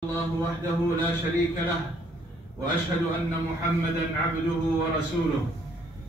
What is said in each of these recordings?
الله وحده لا شريك له وأشهد أن محمدا عبده ورسوله.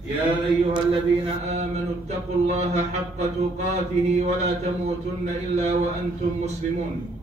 يا أيها الذين آمنوا اتقوا الله حق تقاته ولا تموتن إلا وأنتم مسلمون.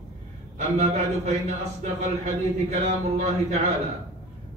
أما بعد فإن أصدق الحديث كلام الله تعالى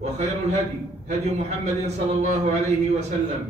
وخير الهدي هدي محمد صلى الله عليه وسلم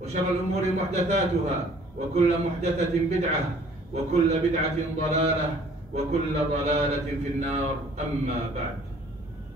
وشر الأمور محدثاتها وكل محدثة بدعة وكل بدعة ضلالة وكل ضلالة في النار أما بعد.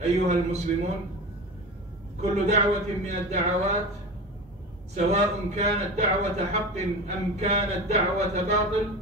أيها المسلمون كل دعوة من الدعوات سواء كانت دعوة حق أم كانت دعوة باطل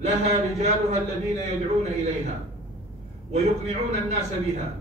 لها رجالها الذين يدعون إليها ويقنعون الناس بها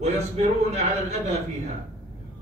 ويصبرون على الأذى فيها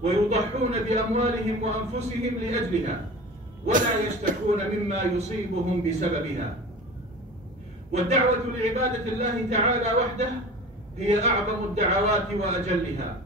ويضحون بأموالهم وأنفسهم لأجلها ولا يشتكون مما يصيبهم بسببها. والدعوة لعبادة الله تعالى وحده هي أعظم الدعوات وأجلها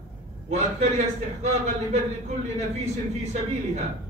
وأكثرها استحقاقا لبذل كل نفيس في سبيلها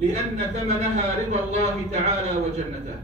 لأن ثمنها رضا الله تعالى وجنته.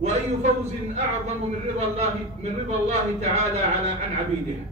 وأي فوز أعظم من رضا الله من رضا الله تعالى على عن عبيده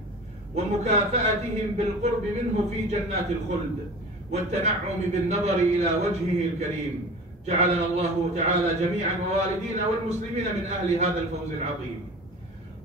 ومكافأتهم بالقرب منه في جنات الخلد والتنعم بالنظر إلى وجهه الكريم. جعلنا الله تعالى جميعا ووالدينا والمسلمين من أهل هذا الفوز العظيم.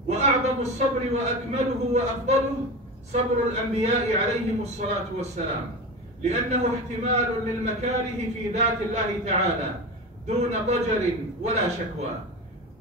وأعظم الصبر وأكمله وأفضله صبر الأنبياء عليهم الصلاة والسلام لأنه احتمال للمكاره في ذات الله تعالى دون ضجر ولا شكوى.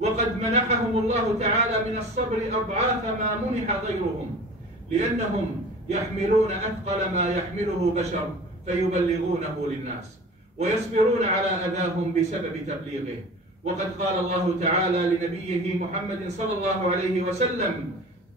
وقد منحهم الله تعالى من الصبر أضعاف ما منح غيرهم لأنهم يحملون أثقل ما يحمله بشر فيبلغونه للناس. ويصبرون على أذاهم بسبب تبليغه. وقد قال الله تعالى لنبيه محمد صلى الله عليه وسلم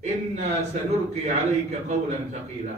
إنا سنلقي عليك قولا ثقيلا.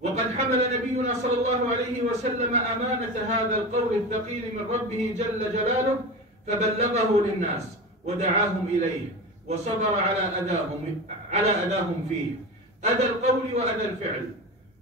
وقد حمل نبينا صلى الله عليه وسلم أمانة هذا القول الثقيل من ربه جل جلاله فبلغه للناس ودعاهم إليه وصبر على أذاهم على أذاهم فيه. أذى القول وأذى الفعل.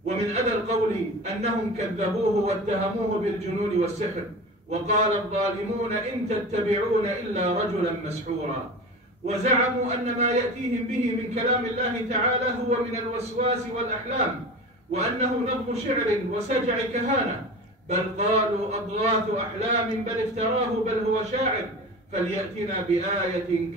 ومن أذى القول أنهم كذبوه واتهموه بالجنون والسحر وقال الظالمون إن تتبعون إلا رجلا مسحورا. وزعموا أن ما يأتيهم به من كلام الله تعالى هو من الوسواس والأحلام وأنه نظم شعر وسجع كهانة. بل قالوا أضغاث أحلام بل افتراه بل هو شاعر فليأتنا بآية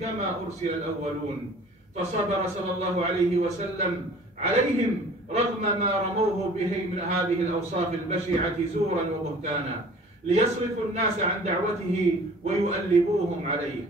كما أرسل الأولون. فصبر صلى الله عليه وسلم عليهم رغم ما رموه به من هذه الأوصاف البشعة زورا وبهتانا ليصرفوا الناس عن دعوته ويؤلبوهم عليه.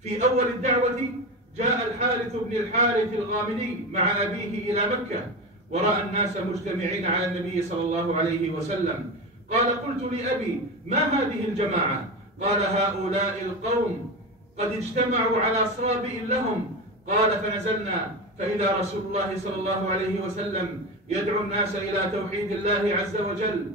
في أول الدعوة جاء الحارث بن الحارث الغامدي مع أبيه إلى مكة ورأى الناس مجتمعين على النبي صلى الله عليه وسلم. قال قلت لأبي ما هذه الجماعة؟ قال هؤلاء القوم قد اجتمعوا على صابئ لهم قال فنزلنا فإذا رسول الله صلى الله عليه وسلم يدعو الناس إلى توحيد الله عز وجل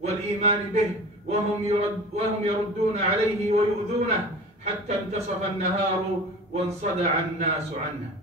والإيمان به وهم, يرد وهم يردون عليه ويؤذونه حتى انتصف النهار وانصدع الناس عنه.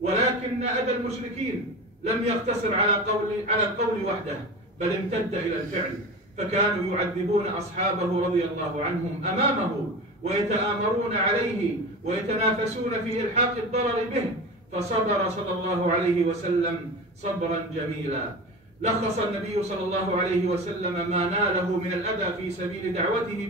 ولكن أذى المشركين لم يقتصر على قول على القول وحده بل امتد إلى الفعل. فكانوا يعذبون أصحابه رضي الله عنهم أمامه ويتآمرون عليه ويتنافسون في إلحاق الضرر به. فصبر صلى الله عليه وسلم صبرا جميلا. لخص النبي صلى الله عليه وسلم ما ناله من الأذى في سبيل دعوته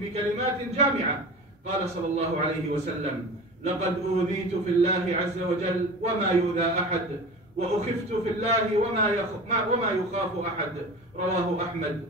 بكلمات جامعة. قال صلى الله عليه وسلم لقد أوذيت في الله عز وجل وما يؤذى أحد وأخفت في الله وما وما يخاف أحد. رواه أحمد.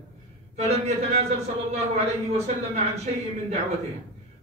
فلم يتنازل صلى الله عليه وسلم عن شيء من دعوته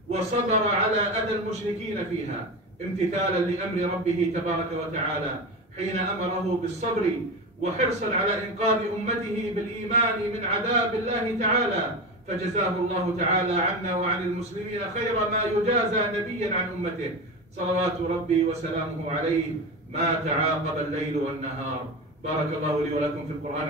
وصبر على أذى المشركين فيها امتثالا لأمر ربه تبارك وتعالى حين أمره بالصبر وحرصا على إنقاذ أمته بالإيمان من عذاب الله تعالى. فجزاه الله تعالى عنا وعن المسلمين خير ما يجازى نبيا عن أمته. صلوات ربي وسلامه عليه ما تعاقب الليل والنهار. بارك الله لي ولكم في القرآن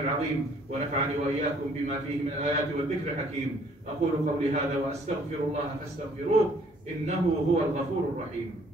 العظيم ونفعني وإياكم بما فيه من الآيات والذكر الحكيم. أقول قولي هذا وأستغفر الله فاستغفروه إنه هو الغفور الرحيم.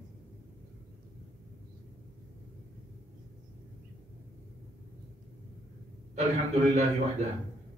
الحمد لله وحده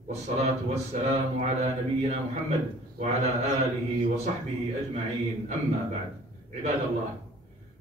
والصلاة والسلام على نبينا محمد وعلى آله وصحبه أجمعين. أما بعد عباد الله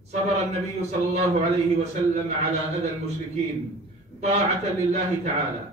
صبر النبي صلى الله عليه وسلم على أذى المشركين. طاعة لله تعالى.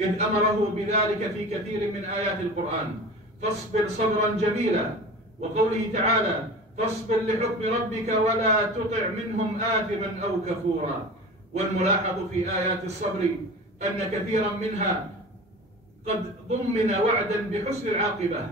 إذ أمره بذلك في كثير من آيات القرآن. فاصبر صبرا جميلا. وقوله تعالى فاصبر لحكم ربك ولا تطع منهم آثما أو كفورا. والملاحظ في آيات الصبر أن كثيرا منها قد ضمن وعدا بحسن العاقبة.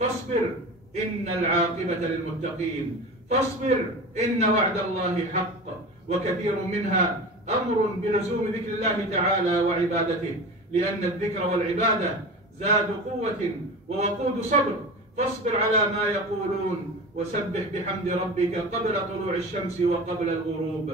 فاصبر إن العاقبة للمتقين. فاصبر إن وعد الله حق. وكثير منها أمر بلزوم ذكر الله تعالى وعبادته لأن الذكر والعبادة زاد قوة ووقود صبر. فاصبر على ما يقولون وسبح بحمد ربك قبل طلوع الشمس وقبل الغروب.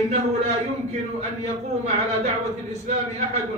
إنه لا يمكن أن يقوم على دعوة الإسلام أحد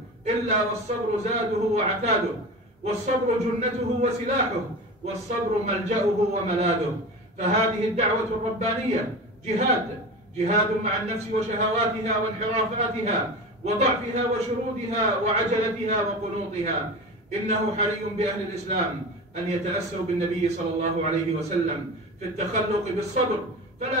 إلا والصبر زاده وعتاده والصبر جنته وسلاحه والصبر ملجأه وملاذه فهذه الدعوة الربانية جهاد جهاد مع النفس وشهواتها وانحرافاتها وضعفها وشرودها وعجلتها وقنوطها. إنه حري بأهل الإسلام أن يتأسوا بالنبي صلى الله عليه وسلم في التخلق بالصبر فلا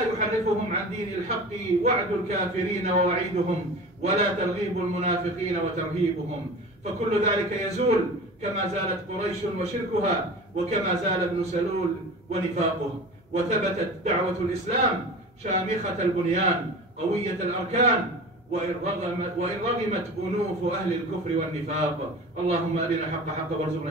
يحرفهم عن دين الحق وعد الكافرين ووعيدهم ولا ترغيب المنافقين وترهيبهم. فكل ذلك يزول كما زالت قريش وشركها وكما زال ابن سلول ونفاقه. وثبتت دعوة الإسلام شامخة البنيان قوية الأركان. وإن رغمت, وإن رغمت أنوف أهل الكفر والنفاق اللهم أرنا الحق حقا وارزقنا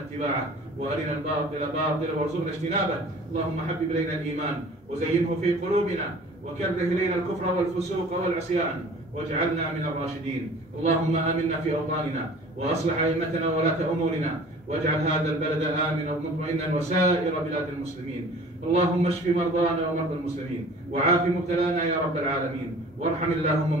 اتباعه. وأرنا الباطل باطلا وارزقنا اجتنابه. اللهم حبب إلينا الإيمان وزينه في قلوبنا وكره إلينا الكفر والفسوق والعصيان. واجعلنا من الراشدين. اللهم آمنا في أوطاننا وأصلح أئمتنا ولاة أمورنا واجعل هذا البلد آمنا ومطمئنا وسائر بلاد المسلمين. اللهم اشف مرضانا ومرضى المسلمين وعاف مبتلانا يا رب العالمين. وارحم اللهم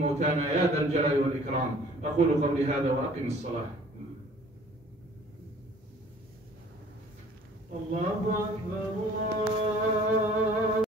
موتانا يا ذا الجلال والإكرام. أقول قولي هذا وأقم الصلاة. الله أكبر الله